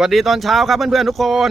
วัสดีตอนเช้าครับเพื่อนๆทุกคน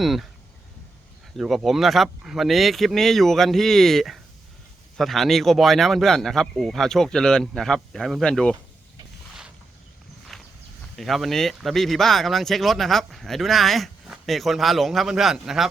อยู่กับผมนะครับ วันนี้คลิปนี้อยู่กันที่สถานีโกบอยนะเพื่อนๆนะครับอู่พาโชคเจริญนะครับเดี๋ยวให้เพื่อนๆดูนี่ครับวันนี้ตาบี้ผีบ้ากำลังเช็ครถนะครับไหนดูหน้าไหมนี่คนพาหลงครับเพื่อนๆนะครับ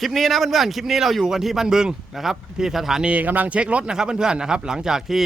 คลิปนี้นะเพื่อนๆคลิปนี้เราอยู่กันที่บ้านบึงนะครับ ที่สถานีกำลังเช็ครถนะครับเพื่อนๆนะครับ หลังจากที่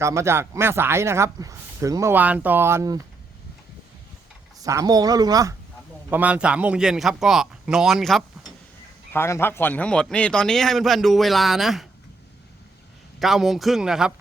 กลับมาจากแม่สายนะครับ ถึงเมื่อวานตอน สามโมงแล้วลุงเนาะประมาณสามโมงเย็นครับก็นอนครับ พากันพักผ่อนทั้งหมดนี่ตอนนี้ให้เพื่อนๆดูเวลานะเก้าโมงครึ่งนะครับ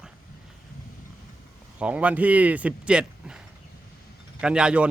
ของวันที่สิบเจ็ดกันยายน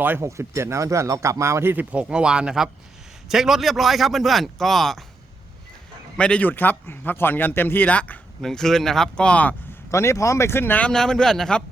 2567 นะเพื่อนๆ เรากลับมาวันที่ 16 เมื่อวานนะครับ เช็ครถเรียบร้อยครับเพื่อนๆ ก็ไม่ได้หยุดครับ พักผ่อนกันเต็มที่แล้วหนึ่งคืนนะครับ ก็ตอนนี้พร้อมไปขึ้นน้ำนะเพื่อนๆนะครับ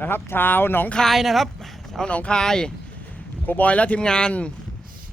นะครับ ชาวหนองคายนะครับ ชาหนองคายโกบอยและทีมงาน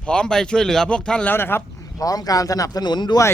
พร้อมไปช่วยเหลือพวกท่านแล้วนะครับ พร้อมการสนับสนุนด้วย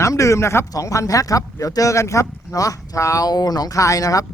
น้ำดื่มนะครับ 2,000 แพ็คครับ เดี๋ยวเจอกันครับเนาะชาวหนองคายนะครับ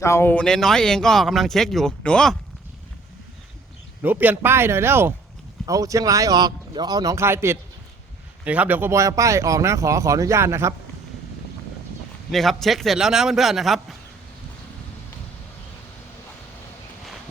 เจ้าเนนน้อยเองก็กำลังเช็คอยู่หนูหนูเปลี่ยนป้ายหน่อยเร็วเอาเชียงรายออก เดี๋ยวเอาหนองคายติดนี่ครับเดี๋ยวโกบอยเอาป้ายออกนะขอขออนุญาตนะครับนี่ครับเช็คเสร็จแล้วนะเพื่อนๆนะครับ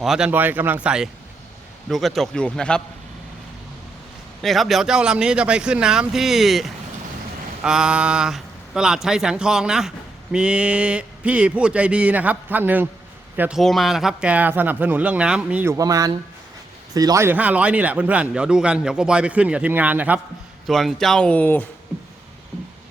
อ๋ออาจันบอยกำลังใส่ดูกระจกอยู่นะครับนี่ครับ เดี๋ยวเจ้าลำนี้จะไปขึ้นน้ำที่ตลาดชัยแสงทองนะ มีพี่ผู้ใจดีนะครับ ท่านหนึ่งแกโทรมานะครับ แกสนับสนุนเรื่องน้ำมีอยู่ประมาณ 400 หรือ 500 นี่แหละเพื่อนๆ เดี๋ยวดูกัน เดี๋ยวก็บอยไปขึ้นกับทีมงานนะครับ ส่วนเจ้า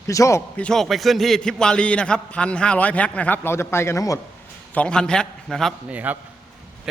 พี่โชคพี่โชคไปขึ้นที่ทิพวารีนะครับพันห้าร้อยแพ็คนะครับ เราจะไปกันทั้งหมด 2,000 แพ็คนะครับนี่ครับ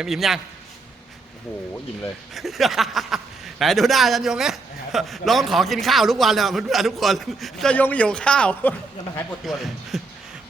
ต็มอิ่มยัง โอ้โหอิ่มเลย ไหนดูได้จันยงเนี่ยร้องขอกินข้าวทุกวันอะเพื่อนๆทุกคนจะยงหิวข้าว ยังมาหายปวดตัวเลย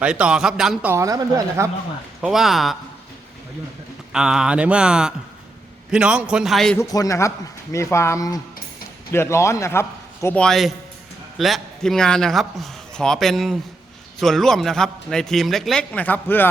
ไปต่อครับดันต่อนะเพื่อนๆนะครับ เพราะว่า อ่าในเมื่อพี่น้องคนไทยทุกคนนะครับ มีความเดือดร้อนนะครับ โกบอยและทีมงานนะครับ ขอเป็นส่วนร่วมนะครับในทีมเล็ก ๆนะครับ เพื่อ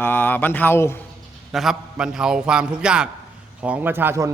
อาบรรเทา นะครับบรรเทาความทุกข์ยากของประชาชน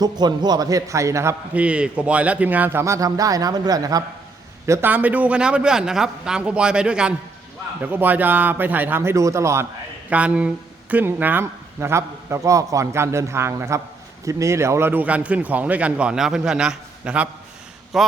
ทุกคนทั่วประเทศไทยนะครับ ที่โกบอยและทีมงานสามารถทำได้นะเพื่อนๆนะครับ เดี๋ยวตามไปดูกันนะเพื่อนๆนะครับ ตามโกบอยไปด้วยกัน เดี๋ยวโกบอยจะไปถ่ายทำให้ดูตลอดการขึ้นน้ำนะครับ แล้วก็ก่อนการเดินทางนะครับ คลิปนี้เดี๋ยวเราดูการขึ้นของด้วยกันก่อนนะเพื่อนๆนะนะครับ ก็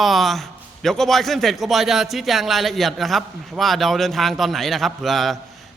เดี๋ยวโกบอยขึ้นเสร็จโกบอยจะชี้แจงรายละเอียดนะครับ ว่าเราเดินทางตอนไหนนะครับเผื่อ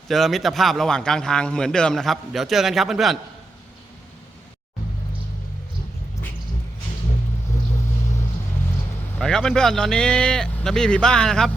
เจอมิตรภาพระหว่างกลางทางเหมือนเดิมนะครับ เดี๋ยวเจอกันครับเพื่อนๆไปครับเพื่อนๆตอนนี้นบีผีบ้านะครับ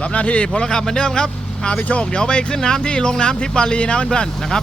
รับหน้าที่พลขับเหมือนเดิมครับพาไปโชค เดี๋ยวไปขึ้นน้ำที่ลงน้ำทิพวารีนะเพื่อนๆนะครับ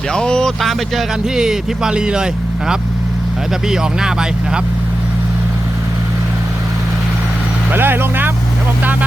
เดี๋ยวตามไปเจอกันที่ทิพวารีเลยนะครับแล้วตะบีออกหน้าไปนะครับ ไปเลยลงน้ำเดี๋ยวผมตามไป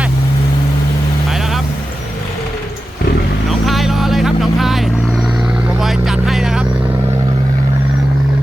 ไปแล้วครับ หนองคายรอเลยครับหนองคายผมบอยจัดให้นะครับ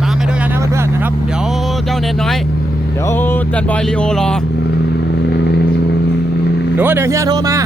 ตามไปด้วยกันนะเพื่อนๆนะครับ เดี๋ยวเจ้าเนนน้อย เดี๋ยวจันบอยลีโอรอเดี๋ยวเดี๋ยวเฮียโทรมา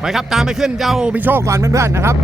ไปครับตามไปขึ้นเจ้าพี่โชคก่อนเพื่อนๆนะครับ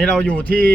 นี้เราอยู่ที่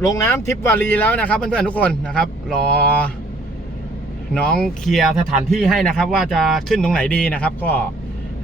โรงน้ำทิพวารีแล้วนะครับเพื่อนๆทุกคนนะครับ รอ น้องเคลียร์สถานที่ให้นะครับ ว่าจะขึ้นตรงไหนดีนะครับ ก็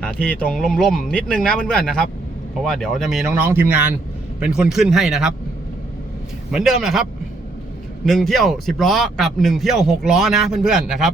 หาที่ตรงร่มๆนิดนึงนะเพื่อนๆนะครับ เพราะว่าเดี๋ยวจะมีน้องๆทีมงานเป็นคนขึ้นให้นะครับ เหมือนเดิมนะครับหนึ่งเที่ยวสิบล้อกับหนึ่งเที่ยวหกล้อนะเพื่อนๆนะครับ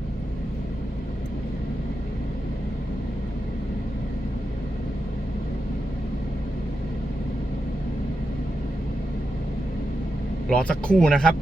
รอสักครู่นะครับ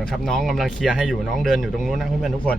นะครับ น้องกำลังเคลียร์ให้อยู่น้องเดินอยู่ตรงนู้นนะเพื่อนๆทุกคน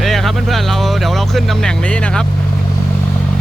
นี่ครับเพื่อนๆเราเดี๋ยวเราขึ้นตำแหน่งนี้นะครับ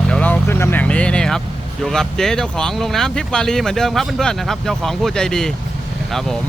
เดี๋ยวเราขึ้นตำแหน่งนี้นี่ครับ อยู่กับเจ๊เจ้าของโรงน้ำทิพย์วารีเหมือนเดิมครับเพื่อนๆนะครับ เจ้าของผู้ใจดีนะครับผม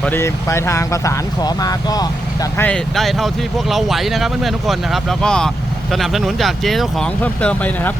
พอดีปลายทางประสานขอมาก็จัดให้ได้เท่าที่พวกเราไหวนะครับเพื่อนๆทุกคนนะครับ แล้วก็สนับสนุนจากเจ๊เจ้าของเพิ่มเติมไปนะครับ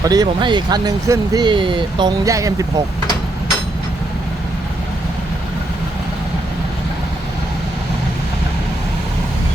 พอดีผมให้อีกคันหนึ่งขึ้นที่ตรงแยก M16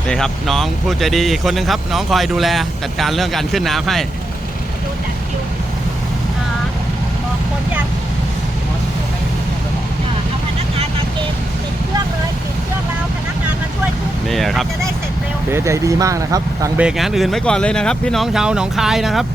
นี่ครับน้องผู้ใจดีอีกคนนึงครับ น้องคอยดูแลจัดการเรื่องการขึ้นน้ำให้ ดูจัดคิวอ่าบอกคนยังอ่าเอาพนักงานมาเกณฑ์ติดเครื่องเลยติดเครื่องแล้วเอาพนักงานมาช่วยทุก นี่ครับจะได้เสร็จเร็วเจ๊ใจดีมากนะครับสั่งเบรกงานอื่นไว้ก่อนเลยนะครับ พี่น้องชาวหนองคายนะครับ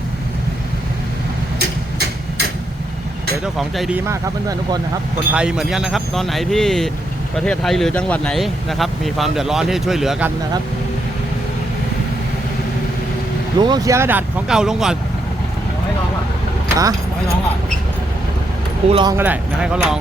เจ๊เจ้าของใจดีมากครับเพื่อนๆทุกคนนะครับ คนไทยเหมือนกันนะครับ ตอนไหนที่ประเทศไทยหรือจังหวัดไหนนะครับ มีความเดือดร้อนที่ช่วยเหลือกันนะครับลุงต้องเคลียร์กระดาษของเก่าลงก่อนไม่ลองอะฮะไม่ลองอะปูลองก็ได้เดี๋ยวให้เขาลอง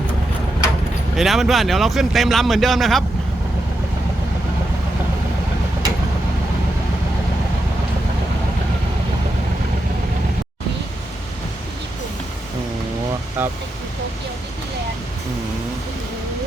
นี่นะเพื่อนๆเดี๋ยวเราขึ้นเต็มลำเหมือนเดิมนะครับ ที่ญี่ปุ่น โอ้ ครับติดอยู่โตเกียวดิสนีย์แลนด์อืมโอ้โห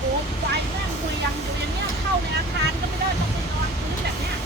โอ้ยไฟแม่งคุยยังอยู่อย่างเนี้ยเข้าในอาคารก็ไม่ได้ต้องไปนอนพื้นแบบเนี้ย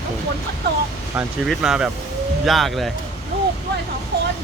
แล้วฝนก็ตกผ่านชีวิตมาแบบยากเลย ลูกด้วยสองคน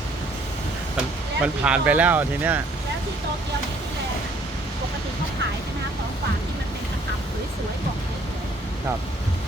มันมันผ่านไปแล้วทีเนี้ย แล้วที่โตเกียวดิสนีย์แลนด์อะปกติเขาขายใช่ไหมคะของฝากที่มันเป็นกระถางสวยๆกล่องสวยๆครับ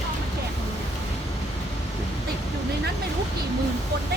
เอามาแจกเลยอะติดอยู่ในนั้นไม่รู้กี่หมื่นคนได้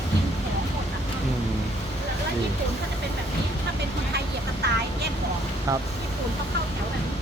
ครับ ญี่ปุ่นเขาเข้าแถวแบบนี้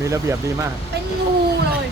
มีระเบียบดีมาก เป็นงูเลย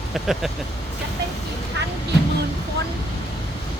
จะเป็นกี่พันกี่หมื่นคน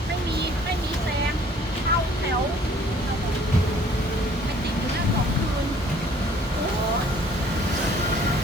ไม่มีไม่มีแซงเข้าแถวไปติดอยู่นั่นสองคืนโอ้โห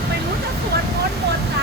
ไม่รู้จะสวดมนต์บทไหน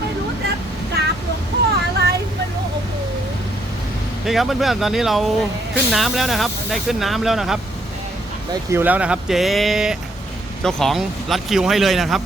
ไม่รู้จะกราบหลวงพ่ออะไรไม่รู้โอ้โห นี่ครับเพื่อนๆ ตอนนี้เราขึ้นน้ำแล้วนะครับ ได้ขึ้นน้ำแล้วนะครับ ได้คิวแล้วนะครับ เจ๊เจ้าของรัดคิวให้เลยนะครับ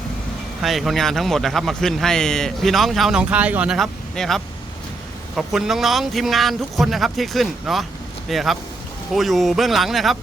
ให้คนงานทั้งหมดนะครับ มาขึ้นให้พี่น้องชาวหนองคายก่อนนะครับเนี่ยครับ ขอบคุณน้องๆทีมงานทุกคนนะครับที่ขึ้นเนาะนี่ครับ ผู้อยู่เบื้องหลังนะครับ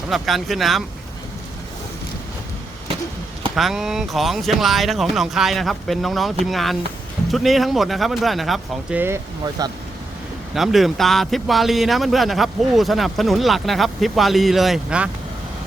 สำหรับการขึ้นน้ำทั้งของเชียงรายทั้งของหนองคายนะครับ เป็นน้องๆทีมงานชุดนี้ทั้งหมดนะครับเพื่อนๆนะครับ ของเจ๊บริษัท น้ำดื่มตาทิพวารีนะเพื่อนๆนะครับ ผู้สนับสนุนหลักนะครับ ทิพวารีเลยนะ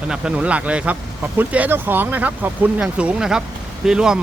สนับสนุนหลักเลยครับ ขอบคุณเจ๊เจ้าของนะครับ ขอบคุณอย่างสูงนะครับ ที่ร่วม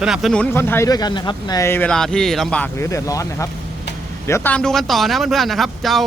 สนับสนุนคนไทยด้วยกันนะครับ ในเวลาที่ลำบากหรือเดือดร้อนนะครับ เดี๋ยวตามดูกันต่อนะเพื่อนๆนะครับ เจ้า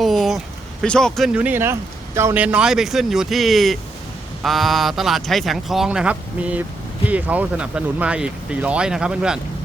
พี่โชคขึ้นอยู่นี่นะ เจ้าเนนน้อยไปขึ้นอยู่ที่ตลาดชัยแสงทองนะครับ มีพี่เขาสนับสนุนมาอีก 400 นะครับเพื่อนๆ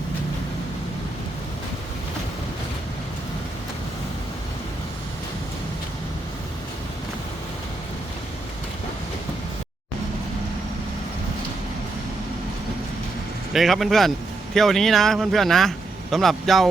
นี่ครับเพื่อนๆเที่ยวนี้นะเพื่อนๆนะสำหรับเจ้า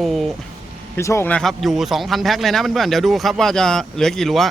พี่โชคนะครับ อยู่ 2,000 แพ็คเลยนะเพื่อนๆเดี๋ยวดูครับว่าจะเหลือกี่รั้ว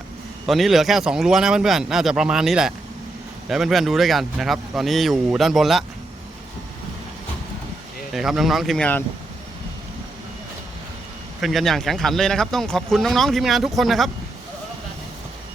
ตอนนี้เหลือแค่ 2 รั้วนะเพื่อนๆน่าจะประมาณนี้แหละเดี๋ยวเพื่อนๆดูด้วยกันนะครับ ตอนนี้อยู่ด้านบนละนี่ครับน้องๆทีมงานขึ้นกันอย่างแข็งขันเลยนะครับ ต้องขอบคุณน้องๆทีมงานทุกคนนะครับ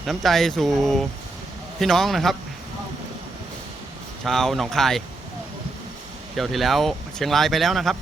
น้ำใจสู่พี่น้องนะครับ ชาวหนองคาย เที่ยวที่แล้วเชียงรายไปแล้วนะครับ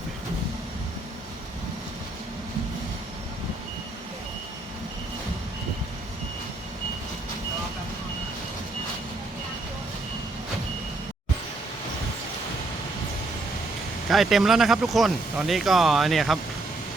ใกล้เต็มแล้วนะครับทุกคน ตอนนี้ก็เนี่ยครับ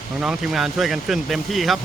น้องๆทีมงานช่วยกันขึ้นเต็มที่ครับ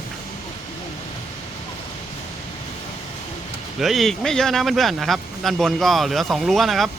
เหลืออีกไม่เยอะนะเพื่อนๆนะครับ ด้านบนก็เหลือสองรั้วนะครับ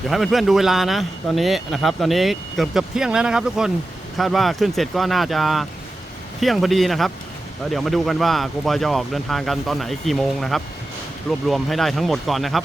เดี๋ยว ให้เพื่อนๆดูเวลานะ ตอนนี้นะครับ ตอนนี้เกือบเกือบเที่ยงแล้วนะครับ ทุกคนคาดว่าขึ้นเสร็จก็น่าจะเที่ยงพอดีนะครับแล้วเดี๋ยวมาดูกันว่าโกบอยจะออกเดินทางกันตอนไหนกี่โมงนะครับ รวบรวมให้ได้ทั้งหมดก่อนนะครับ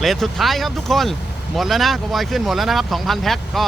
เลทสุดท้ายครับทุกคนหมดแล้วนะโกบอยขึ้นหมดแล้วนะครับ 2,000 แพ็คก็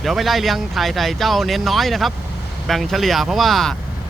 เดี๋ยวไปไล่เรียงถ่ายใส่เจ้าเน้นน้อยนะครับ แบ่งเฉลี่ยเพราะว่า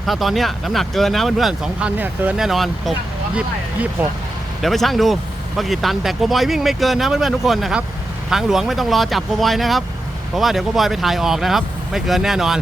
ถ้าตอนเนี้ยน้ำหนักเกินนะเพื่อนๆ2,000เนี่ยเกินแน่นอนตก20 26เดี๋ยวไปช่างดูว่ากี่ตัน แต่โกบอยวิ่งไม่เกินนะเพื่อนๆทุกคนนะครับ ทางหลวงไม่ต้องรอจับโกบอยนะครับ เพราะว่าเดี๋ยวโกบอยไปถ่ายออกนะครับ ไม่เกินแน่นอน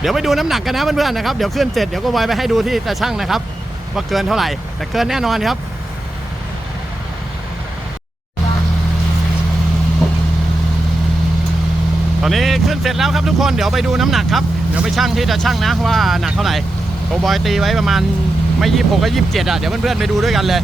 เดี๋ยวไปดูน้ำหนักกันนะเพื่อนๆนะครับ เดี๋ยวขึ้นเสร็จเดี๋ยวโกบอยไปให้ดูที่ตาช่างนะครับ ว่าเกินเท่าไหร่ แต่เกินแน่นอนครับ ตอนนี้ ขึ้นเสร็จแล้วครับทุกคนเดี๋ยวไปดูน้ำหนักครับเดี๋ยวไปชั่งที่จะชั่งนะว่าหนักเท่าไหร่โกบอยตีไว้ประมาณไม่ยี่หกก็ยี่สิบเจ็ดอะเดี๋ยวเพื่อนๆไปดูด้วยกันเลย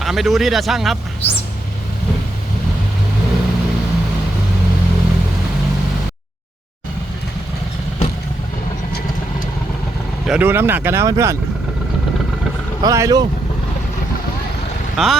ตามไปดูที่จะชั่งครับเดี๋ยวดูน้ำหนักกันนะเพื่อนๆ เท่าไหร่ลุง ฮะ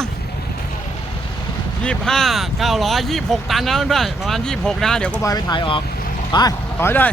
ยี่ห้าเก้าร้อยยี่หกตันนะเพื่อนๆประมาณยี่หกนะ เดี๋ยวก็บอยไปถ่ายออก ไปถอยเลย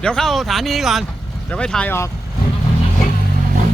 เดี๋ยวเข้าสถานีก่อน เดี๋ยวไปถ่ายออก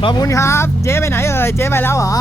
ขอบคุณครับ เจ๊ไปไหนเอ่ย เจ๊ไปแล้วเหรอ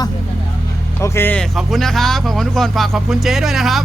โอเค ขอบคุณนะครับ ขอบคุณทุกคน ฝากขอบคุณเจ๊ด้วยนะครับ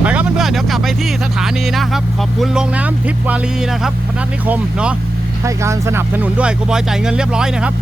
ไปครับเพื่อนๆ เดี๋ยวกลับไปที่สถานีนะครับ ขอบคุณโรงน้ำทิพวารีนะครับ พนัสนิคมเนาะ ให้การสนับสนุนด้วยกูบอยจ่ายเงินเรียบร้อยนะครับ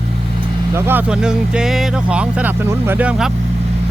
แล้วก็ส่วนหนึ่งเจ๊เจ้าของสนับสนุนเหมือนเดิมครับ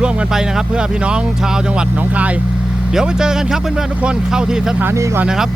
ร่วมกันไปนะครับ เพื่อพี่น้องชาวจังหวัดหนองคาย เดี๋ยวไปเจอกันครับเพื่อนๆทุกคนเข้าที่สถานีก่อนนะครับ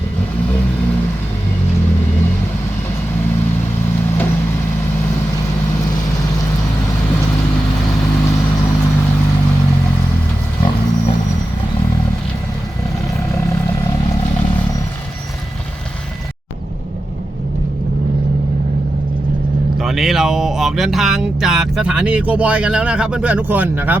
นี้เราออกเดินทางจากสถานีโกบอยกันแล้วนะครับเพื่อนๆทุกคนนะครับ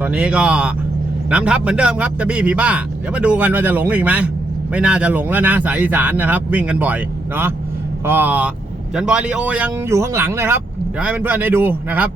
ตอนนี้ก็น้ำทับเหมือนเดิมครับจะบี้ผีบ้า เดี๋ยวมาดูกันว่าจะหลงอีกไหมไม่น่าจะหลงแล้วนะสายอีสานนะครับ วิ่งกันบ่อยเนาะก็จันบอยลีโอยังอยู่ข้างหลังนะครับ เดี๋ยวให้เพื่อนๆได้ดูนะครับ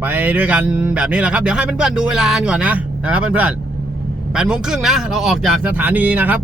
ไปด้วยกันแบบนี้แหละครับ เดี๋ยวให้เพื่อนๆดูเวลาก่อนนะนะครับเพื่อนๆแปดโมงครึ่งนะ เราออกจากสถานีนะครับ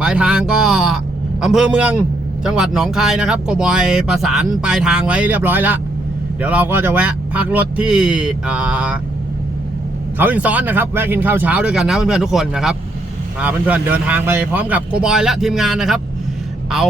ปลายทางก็อำเภอเมือง จังหวัดหนองคายนะครับโกบอยประสานปลายทางไว้เรียบร้อยแล้วเดี๋ยวเราก็จะแวะพักรถที่เขาอินซ้อนนะครับ แวะกินข้าวเช้าด้วยกันนะเพื่อนๆทุกคนนะครับอ่าเพื่อนๆเดินทางไปพร้อมกับโกบอยและทีมงานนะครับ เอา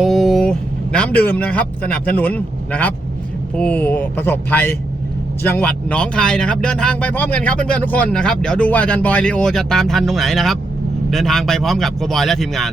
น้ำดื่มนะครับ สนับสนุนนะครับ ผู้ประสบภัยจังหวัดหนองคายนะครับ เดินทางไปพร้อมกันครับเพื่อนๆทุกคนนะครับเดี๋ยวดูว่าจันบอยลีโอจะตามทันตรงไหนนะครับ เดินทางไปพร้อมกับโกบอยและทีมงาน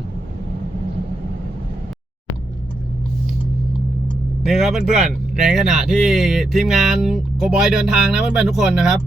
นี่ครับเพื่อนๆในขณะที่ทีมงานโกบอยเดินทางนะเพื่อนๆทุกคนนะครับ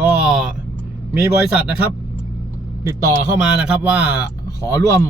ก็มีบริษัทนะครับ ติดต่อเข้ามานะครับว่าขอร่วม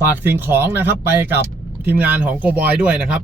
ฝากสิ่งของนะครับ ไปกับทีมงานของโกบอยด้วยนะครับ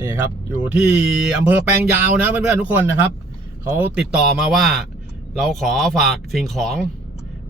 นี่ครับ อยู่ที่อำเภอแปลงยาวนะเพื่อนๆทุกคนนะครับเขาติดต่อมาว่า เราขอฝากสิ่งของ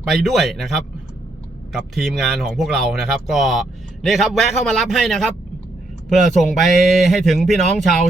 ไปด้วยนะครับ กับทีมงานของพวกเรานะครับ ก็นี่ครับแวะเข้ามารับให้นะครับ พื่อส่งไปให้ถึงพี่น้องชาว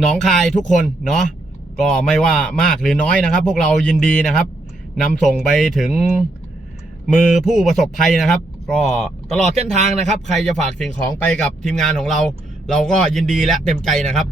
หนองคายทุกคนเนาะก็ไม่ว่ามากหรือน้อยนะครับ พวกเรายินดีนะครับนำส่งไปถึงมือผู้ประสบภัยนะครับ ก็ตลอดเส้นทางนะครับ ใครจะฝากสิ่งของไปกับทีมงานของเรา เราก็ยินดีและเต็มใจนะครับ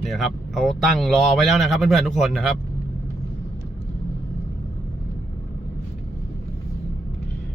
เนี่ยครับเอาตั้งรอไว้แล้วนะครับเพื่อนๆทุกคนนะครับ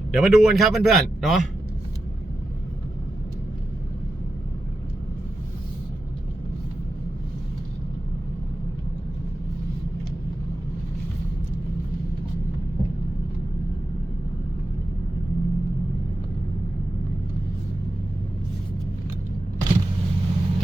เดี๋ยวมาดูกันครับเพื่อนๆเนาะ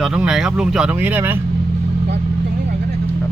จอดตรงไหนครับลุงจอดตรงนี้ได้ไหมตรงนี้ก่อนก็ได้ครับ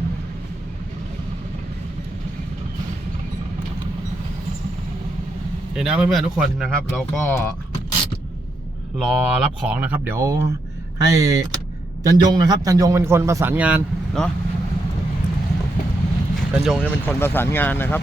นี่นะเพื่อนๆทุกคนนะครับ เราก็รอรับของนะครับ เดี๋ยวให้จันยงนะครับ จันยงเป็นคนประสานงานเนาะจันยงจะเป็นคนประสานงานนะครับ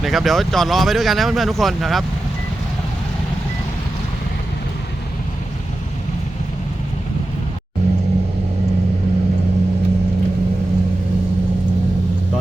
นี่ครับเดี๋ยวจอดรอไปด้วยกันนะเพื่อนๆทุกคนนะครับ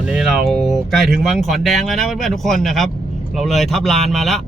อนนี้เราใกล้ถึงวังขอนแดงแล้วนะเพื่อนๆทุกคนนะครับ เราเลยทับลานมาแล้ว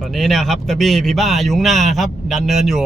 ตอนนี้เนี่ยครับตะบี้พี่บ้าอยู่หน้าครับ ดันเนินอยู่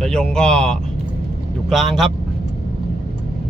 ต่ยงก็อยู่กลางครับ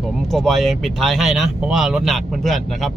ผมโกบอยเองปิดท้ายให้นะ เพราะว่ารถหนักเพื่อนๆนะครับ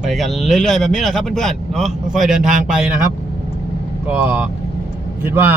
ไปกันเรื่อยๆแบบนี้แหละครับเพื่อนๆเนาะค่อยๆเดินทางไปนะครับ ก็คิดว่า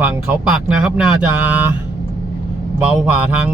ฝั่งเขาปักนะครับ น่าจะเบากว่าทาง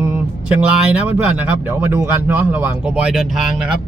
เชียงรายนะเพื่อนๆนะครับ เดี๋ยวมาดูกันเนาะระหว่างโกบอยเดินทางนะครับ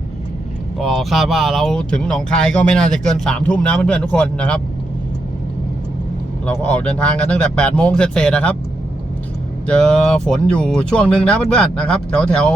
ก็คาดว่าเราถึงหนองคายก็ไม่น่าจะเกินสามทุ่มนะเพื่อนๆทุกคนนะครับ เราก็ออกเดินทางกันตั้งแต่แปดโมงเสร็จๆนะครับ เจอฝนอยู่ช่วงหนึ่งนะเพื่อนๆนะครับ แถวแถว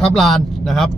ทับลานนะครับ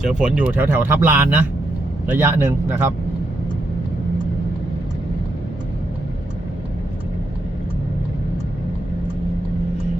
เจอฝนอยู่แถวแถวทับลานนะ ระยะหนึ่งนะครับ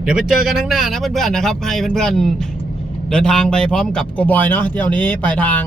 เดี๋ยวไปเจอกันข้างหน้านะเพื่อนๆนะครับ ให้เพื่อนๆเดินทางไปพร้อมกับโกบอยเนาะเที่ยวนี้ไปทาง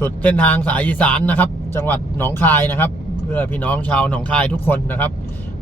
สุดเส้นทางสายอีสานนะครับ จังหวัดหนองคายนะครับ เพื่อพี่น้องชาวหนองคายทุกคนนะครับ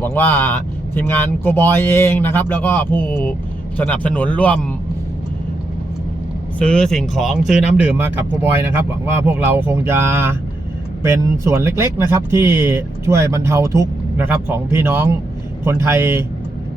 หวังว่าทีมงานโกบอยเองนะครับ แล้วก็ผู้สนับสนุนร่วม ซื้อสิ่งของซื้อน้ำดื่มมากับโกบอยนะครับ หวังว่าพวกเราคงจะเป็นส่วนเล็กๆนะครับ ที่ช่วยบรรเทาทุกข์นะครับ ของพี่น้องคนไทย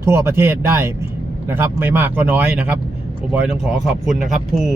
ทั่วประเทศได้นะครับ ไม่มากก็น้อยนะครับโกบอยต้องขอขอบคุณนะครับ ผู้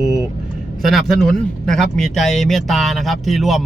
สนับสนุนนะครับ มีใจเมตตานะครับที่ร่วม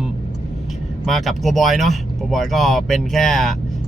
มากับโกบอยเนาะโกบอยก็เป็นแค่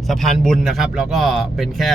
สะพานบุญนะครับ แล้วก็เป็นแค่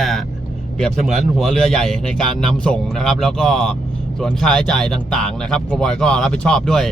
เปรียบเสมือนหัวเรือใหญ่ในการนำส่งนะครับ แล้วก็ส่วนค่าใช้จ่ายต่างๆ นะครับโกบอยก็รับผิดชอบด้วย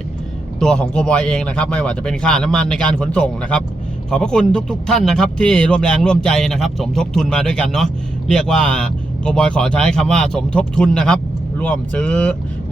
ตัวของโกบอยเองนะครับ ไม่ว่าจะเป็นค่าน้ำมันในการขนส่งนะครับ ขอบพระคุณทุกๆท่านนะครับ ที่ร่วมแรงร่วมใจนะครับ สมทบทุนมาด้วยกันเนาะเรียกว่าโกบอยขอใช้คำว่าสมทบทุนนะครับ ร่วมซื้อ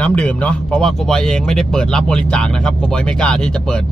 น้ำดื่มเนาะเพราะว่าโกบอยเองไม่ได้เปิดรับบริจาคนะครับโกบอยไม่กล้าที่จะเปิด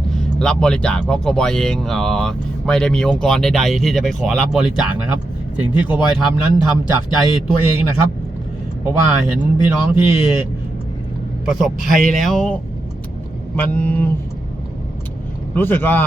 รับบริจาค เพราะโกบอยเองเออไม่ได้มีองค์กรใด ๆ ที่จะไปขอรับบริจาคนะครับ สิ่งที่โกบอยทำนั้นทำจากใจตัวเองนะครับ เพราะว่าเห็นพี่น้องที่ประสบภัยแล้วมัน รู้สึกว่า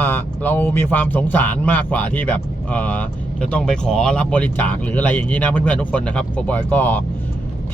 เรามีความสงสารมากกว่าที่แบบเอ่อจะต้องไปขอรับบริจาคหรืออะไรอย่างนี้นะเพื่อนๆทุกคนนะครับโกบอยก็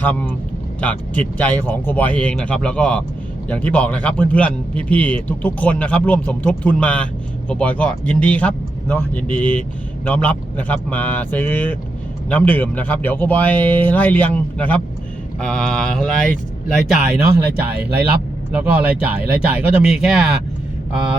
ทำจากจิตใจของโกบอยเองนะครับ แล้วก็อย่างที่บอกนะครับเพื่อนๆพี่ๆทุก ๆ คนนะครับ ร่วมสมทบทุนมาโกบอยก็ยินดีครับเนาะยินดีน้อมรับนะครับ มาซื้อน้ำดื่มนะครับ เดี๋ยวโกบอยไล่เรียงนะครับอ่ารายรายจ่ายเนาะรายจ่ายรายรับ แล้วก็รายจ่ายรายจ่ายก็จะมีแค่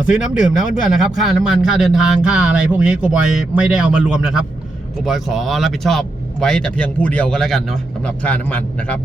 ซื้อน้ำดื่มนะเพื่อนๆนะครับ ค่าน้ำมันค่าเดินทางค่าอะไร พวกนี้โกบอยไม่ได้เอามารวมนะครับโกบอยขอรับผิดชอบไว้แต่เพียงผู้เดียวก็แล้วกันเนาะสำหรับค่าน้ำมันนะครับ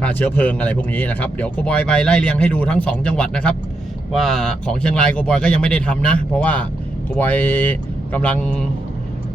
ค่าเชื้อเพลิงอะไรพวกนี้นะครับเดี๋ยวโกบอยไปไล่เรียงให้ดูทั้งสองจังหวัดนะครับ ว่าของเชียงรายโกบอยก็ยังไม่ได้ทำนะ เพราะว่าโกบอยกำลัง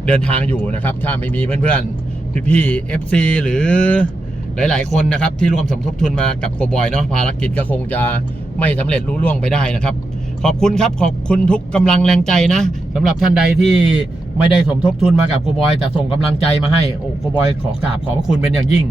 เดินทางอยู่นะครับ ถ้าไม่มีเพื่อนๆพี่ๆ FC หรือหลาย ๆ คนนะครับที่ร่วมสมทบทุนมากับโกบอยเนาะภารกิจก็คงจะไม่สำเร็จรุ่ล่วงไปได้นะครับ ขอบคุณครับขอบคุณทุกกำลังแรงใจนะสำหรับท่านใดที่ไม่ได้สมทบทุนมากับโกบอย แต่ส่งกำลังใจมาให้โอ้โกบอยขอกราบขอบพระคุณเป็นอย่างยิ่ง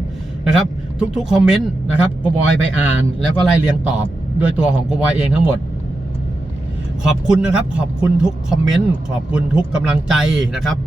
นะครับ ทุกๆคอมเมนต์นะครับโกบอยไปอ่าน แล้วก็ไล่เรียงตอบด้วยตัวของโกบอยเองทั้งหมด ขอบคุณนะครับ ขอบคุณทุกคอมเมนต์ขอบคุณทุกกำลังใจนะครับ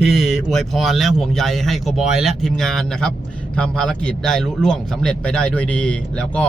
ที่อวยพรและห่วงใยให้โกบอยและทีมงานนะครับทำภารกิจได้ลุล่วงสำเร็จไปได้ด้วยดี แล้วก็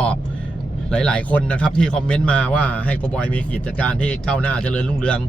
หลาย ๆ คนนะครับที่คอมเมนต์มาว่าให้โกบอยมีกิจการที่ก้าวหน้าเจริญรุ่งเรือง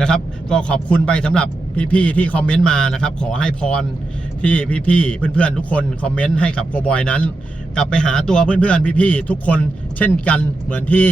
นะครับ ก็ขอบคุณไปสำหรับพี่ๆที่คอมเมนต์มานะครับ ขอให้พรที่พี่ๆเพื่อนๆทุกคนคอมเมนต์ให้กับโกบอยนั้น กลับไปหาตัวเพื่อนๆพี่ๆทุกคนเช่นกันเหมือนที่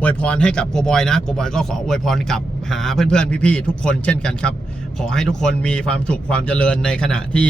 อวยพรให้กับโกบอยนะโกบอยก็ขออวยพรกลับหาเพื่อนๆพี่ๆทุกคนเช่นกันครับ ขอให้ทุกคนมีความสุขความเจริญในขณะที่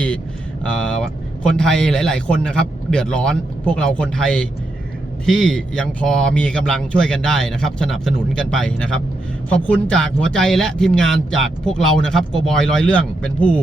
คนไทยหลาย ๆ คนนะครับ เดือดร้อนพวกเราคนไทย ที่ยังพอมีกำลังช่วยกันได้นะครับ สนับสนุนกันไปนะครับ ขอบคุณจากหัวใจและทีมงานจากพวกเรานะครับโกบอยร้อยเรื่องเป็นผู้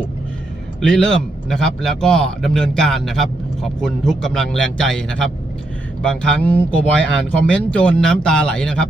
ริเริ่มนะครับ แล้วก็ดำเนินการนะครับ ขอบคุณทุกกำลังแรงใจนะครับ บางครั้งโกบอยอ่านคอมเมนต์จนน้ำตาไหลนะครับ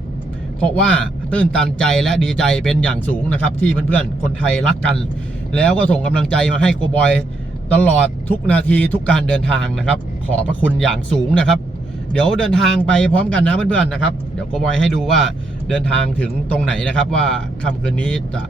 เพราะว่าตื้นตันใจและดีใจเป็นอย่างสูงนะครับ ที่เพื่อนๆคนไทยรักกัน แล้วก็ส่งกำลังใจมาให้โกบอยตลอดทุกนาทีทุกการเดินทางนะครับ ขอบพระคุณอย่างสูงนะครับ เดี๋ยวเดินทางไปพร้อมกันนะเพื่อนๆนะครับ เดี๋ยวโกบอยให้ดูว่าเดินทางถึงตรงไหนนะครับ ว่าค่ำคืนนี้จะ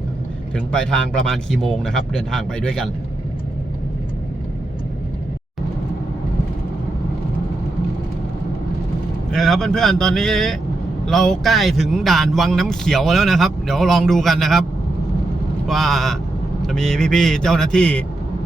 ถึงปลายทางประมาณกี่โมงนะครับ เดินทางไปด้วยกันนะครับเพื่อนๆตอนนี้เราใกล้ถึงด่านวังน้ำเขียวแล้วนะครับ เดี๋ยวลองดูกันนะครับ ว่าจะมีพี่ๆเจ้าหน้าที่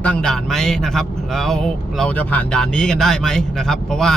ตั้งด่านไหมนะครับ แล้วเราจะผ่านด่านนี้กันได้ไหมนะครับ เพราะว่า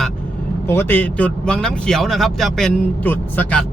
ปกติจุดวังน้ำเขียวนะครับ จะเป็นจุดสกัด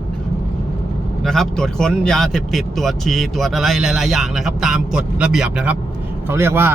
นะครับ ตรวจค้นยาเสพติดตรวจฉี่ตรวจอะไรหลาย ๆ อย่างนะครับ ตามกฎระเบียบนะครับ เขาเรียกว่า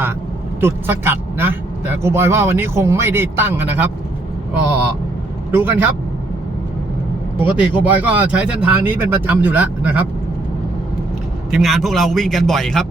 จุดสกัดนะ แต่กูบอยว่าวันนี้คงไม่ได้ตั้งกันนะครับ ก็ดูกันครับ ปกติกูบอยก็ใช้เส้นทางนี้เป็นประจำอยู่แล้วนะครับ ทีมงานพวกเราวิ่งกันบ่อยครับ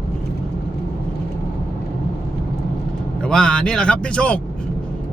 แต่ว่านี่แหละครับพี่โชค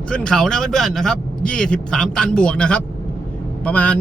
ขึ้นเขานะเพื่อนๆนะครับ ยี่สิบสามตันบวกนะครับ ประมาณ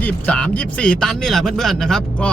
ยี่สามยี่สี่ตันนี่แหละเพื่อนๆนะครับ ก็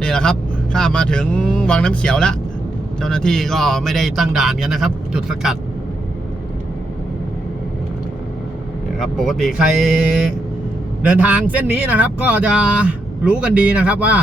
นี่แหละครับ ข้ามมาถึงวังน้ำเขียวแล้ว เจ้าหน้าที่ก็ไม่ได้ตั้งด่านกันนะครับ จุดสกัดนี่ครับปกติใครเดินทางเส้นนี้นะครับ ก็จะรู้กันดีนะครับว่า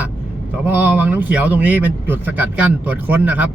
สพวังน้ำเขียวตรงนี้เป็นจุดสกัดกั้นตรวจค้นนะครับ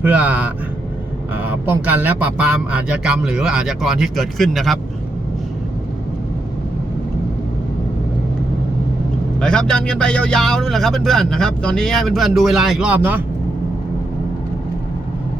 เพื่อ ป้องกันและปราบปรามอาชญากรรม หรืออาชญากรที่เกิดขึ้นนะครับไปครับดันกันไปยาวๆนู่นแหละครับเพื่อนๆนะครับ ตอนนี้ให้เพื่อนๆดูเวลาอีกรอบเนาะ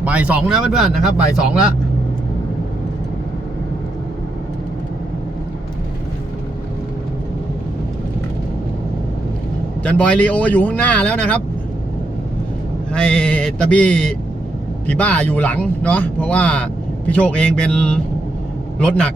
บ่ายสองนะเพื่อนๆนะครับบ่ายสองแล้วจันบอยลีโออยู่ข้างหน้าแล้วนะครับ ให้ตะบี้ พี่บ้าอยู่หลังเนาะเพราะว่าพี่โชคเองเป็นรถหนัก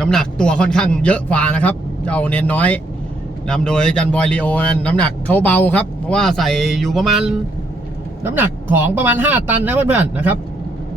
น้ำหนักตัวค่อนข้างเยอะฝ่านะครับ เจ้าเน้นน้อยนำโดยจันบอยลีโอนั้นน้ำหนักเขาเบาครับ เพราะว่าใส่อยู่ประมาณน้ำหนักของประมาณ 5 ตันนะเพื่อนๆนะครับ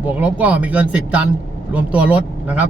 บวกลบก็ไม่เกิน 10 ตัน รวมตัวรถนะครับ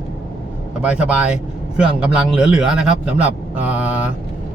สบายๆ เครื่องกำลังเหลือๆนะครับสำหรับ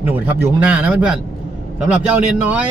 หนูดครับอยู่ข้างหน้านะเพื่อนๆสำหรับเจ้าเน้นน้อย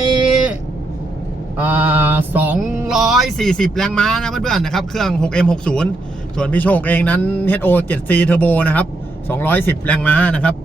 สองร้อยสี่สิบแรงม้านะเพื่อนๆนะครับ เครื่อง 6M60 ส่วนพี่โชคเองนั้น HO 7C Turbo นะครับ 210 แรงม้านะครับ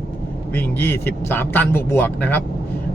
วิ่ง 23 ตันบวกๆนะครับ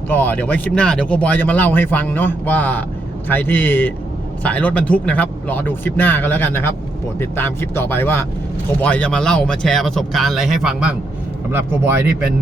ก็เดี๋ยวไว้คลิปหน้าเดี๋ยวโกบอยจะมาเล่าให้ฟังเนาะว่าใครที่สายรถบรรทุกนะครับ รอดูคลิปหน้ากันแล้วกันนะครับโปรดติดตามคลิปต่อไปว่าโกบอยจะมาเล่ามาแชร์ประสบการณ์อะไรให้ฟังบ้างสำหรับโกบอยที่เป็น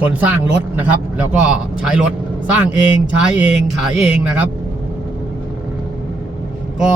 คนสร้างรถนะครับ แล้วก็ใช้รถสร้างเองใช้เองขายเองนะครับ ก็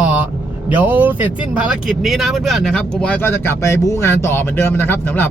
เดี๋ยวเสร็จสิ้นภารกิจนี้นะเพื่อนๆนะครับกูบอยก็จะกลับไปบู๊งานต่อเหมือนเดิมนะครับสำหรับ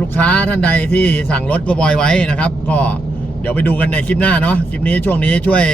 ลูกค้าท่านใดที่สั่งรถกูบอยไว้นะครับ ก็เดี๋ยวไปดูกันในคลิปหน้าเนาะคลิปนี้ช่วงนี้ช่วย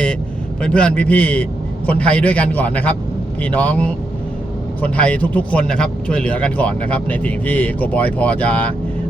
เพื่อนๆพี่ๆคนไทยด้วยกันก่อนนะครับ พี่น้องคนไทยทุก ๆ คนนะครับ ช่วยเหลือกันก่อนนะครับ ในสิ่งที่โกบอยพอจะ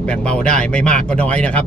แบ่งเบาได้ไม่มากก็น้อยนะครับ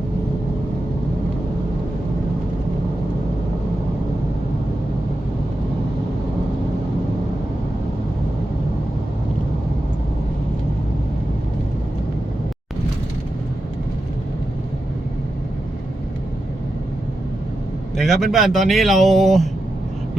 นี่ครับเพื่อนๆตอนนี้เรา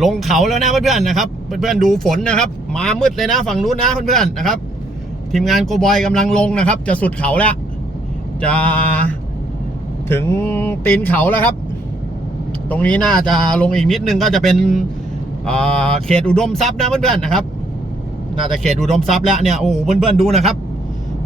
ลงเขาแล้วนะเพื่อนๆนะครับเพื่อนๆดูฝนนะครับ มามืดเลยนะฝั่งนู้นนะเพื่อนๆนะครับ ทีมงานโกบอยกำลังลงนะครับ จะสุดเขาแล้ว จะถึงตีนเขาแล้วครับ ตรงนี้น่าจะลงอีกนิดนึงก็จะเป็นอ่าเขตอุดมทรัพย์นะเพื่อนๆนะครับ น่าจะเขตอุดมทรัพย์แล้วเนี่ยโอ้เพื่อนๆดูนะครับ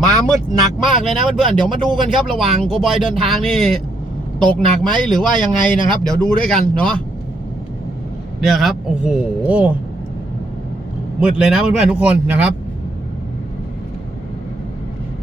มามืดหนักมากเลยนะเพื่อนๆเดี๋ยวมาดูกันครับ ระหว่างโกบอยเดินทางนี่ ตกหนักไหมหรือว่ายังไงนะครับ เดี๋ยวดูด้วยกันเนาะเนี่ยครับ โอ้โหมืดเลยนะเพื่อนๆทุกคนนะครับ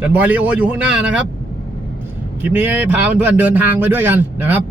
จันบอยลีโออยู่ข้างหน้านะครับ คลิปนี้พาเพื่อนๆเดินทางไปด้วยกันนะครับ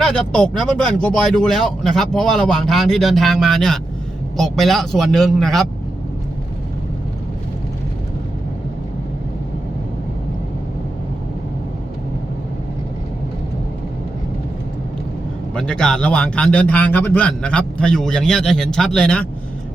น่าจะตกนะเพื่อนๆโกบอยดูแล้วนะครับ เพราะว่าระหว่างทางที่เดินทางมาเนี่ย ตกไปแล้วส่วนหนึ่งนะครับ บรรยากาศระหว่างการเดินทางครับเพื่อนๆนะครับ ถ้าอยู่อย่างเงี้ยจะเห็นชัดเลยนะ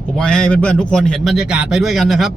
ผมไว้ให้เพื่อนๆทุกคนเห็นบรรยากาศไปด้วยกันนะครับ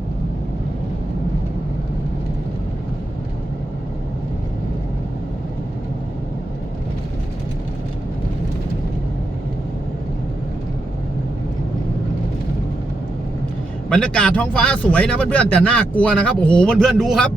บรรยากาศท้องฟ้าสวยนะเพื่อนๆแต่น่ากลัวนะครับโอ้โหเพื่อนๆดูครับ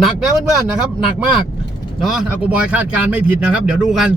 หนักนะเพื่อนๆนะครับ หนักมาก เนาะอากูบอยคาดการณ์ไม่ผิดนะครับ เดี๋ยวดูกัน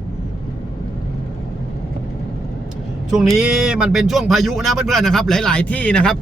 ช่วงนี้มันเป็นช่วงพายุนะเพื่อนๆนะครับ หลาย ๆ ที่นะครับ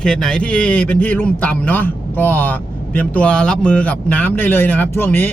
เขตไหนที่เป็นที่ลุ่มต่ำเนาะก็เตรียมตัวรับมือกับน้ำได้เลยนะครับ ช่วงนี้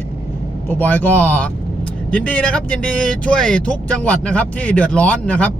โกบอยก็ยินดีนะครับ ยินดีช่วยทุกจังหวัดนะครับ ที่เดือดร้อนนะครับ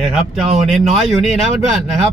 นี่ครับ เจ้าเน้นน้อยอยู่นี่นะเพื่อนๆนะครับ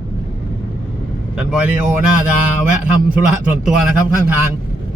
จันบอยลีโอน่าจะแวะทำธุระส่วนตัวนะครับ ข้างทาง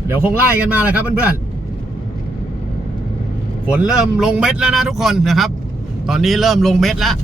เดี๋ยวคงไล่กันมาแล้วครับเพื่อนๆฝนเริ่มลงเม็ดแล้วนะทุกคนนะครับ ตอนนี้เริ่มลงเม็ดแล้ว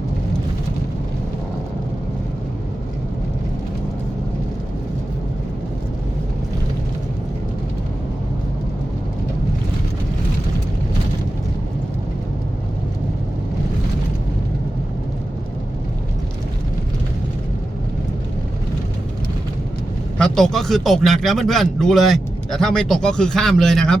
ตกก็คือตกหนักนะเพื่อนๆดูเลย แต่ถ้าไม่ตกก็คือข้ามเลยนะครับ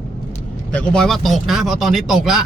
แต่ก็บอยว่าตกนะ เพราะตอนนี้ตกแล้ว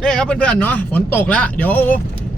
นี่ครับเพื่อนๆเนาะฝนตกแล้วเดี๋ยว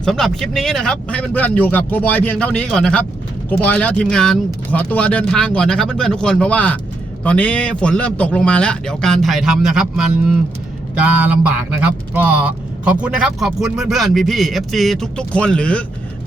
สำหรับคลิปนี้นะครับ ให้เพื่อนๆอยู่กับโกบอยเพียงเท่านี้ก่อนนะครับโกบอยและทีมงานขอตัวเดินทางก่อนนะครับเพื่อนๆทุกคนเพราะว่า ตอนนี้ฝนเริ่มตกลงมาแล้ว เดี๋ยวการถ่ายทำนะครับ มันจะลำบากนะครับ ก็ขอบคุณนะครับ ขอบคุณเพื่อนๆพี่ๆ FC ทุก ๆ คนหรือ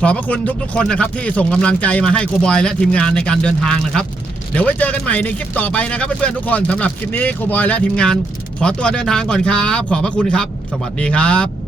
ขอบพระคุณทุก ๆ คนนะครับที่ส่งกำลังใจมาให้โกบอยและทีมงานในการเดินทางนะครับ เดี๋ยวไว้เจอกันใหม่ในคลิปต่อไปนะครับเพื่อนๆทุกคนสำหรับคลิปนี้โกบอยและทีมงาน ขอตัวเดินทางก่อนครับ ขอบพระคุณครับ สวัสดีครับ